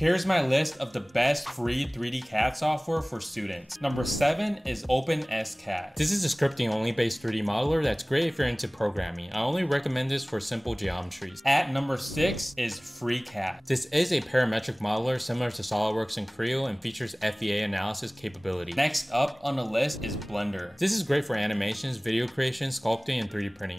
Here's my list of the best free 3D CAD software for students. Number 7 is OpenSCAD. This is a scripting only based 3D modeler that's great if you're into programming. I only recommend this for simple geometries. At number 6 is FreeCAD. This is a parametric modeler similar to SolidWorks and Creo and features FEA analysis capability. Next up on the list is Blender. This is great for animations, video creation, sculpting, and 3D printing.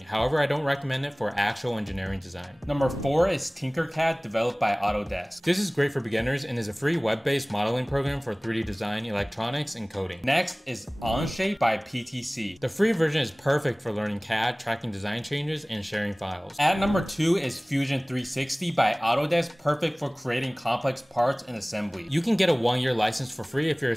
However, I don't recommend it for actual engineering design. Number 4 is Tinkercad developed by Autodesk. This is great for beginners and is a free web-based modeling program for 3D design, electronics, and coding. Next is Onshape by PTC. The free version is perfect for learning CAD, tracking design changes, and sharing files. At number 2 is Fusion 360 by Autodesk, perfect for creating complex parts and assembly. You can get a one-year license for free if you're a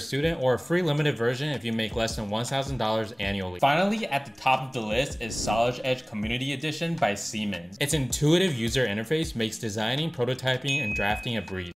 student or a free limited version if you make less than $1,000 annually. Finally, at the top of the list is Solid Edge Community Edition by Siemens. Its intuitive user interface makes designing, prototyping, and drafting a breeze.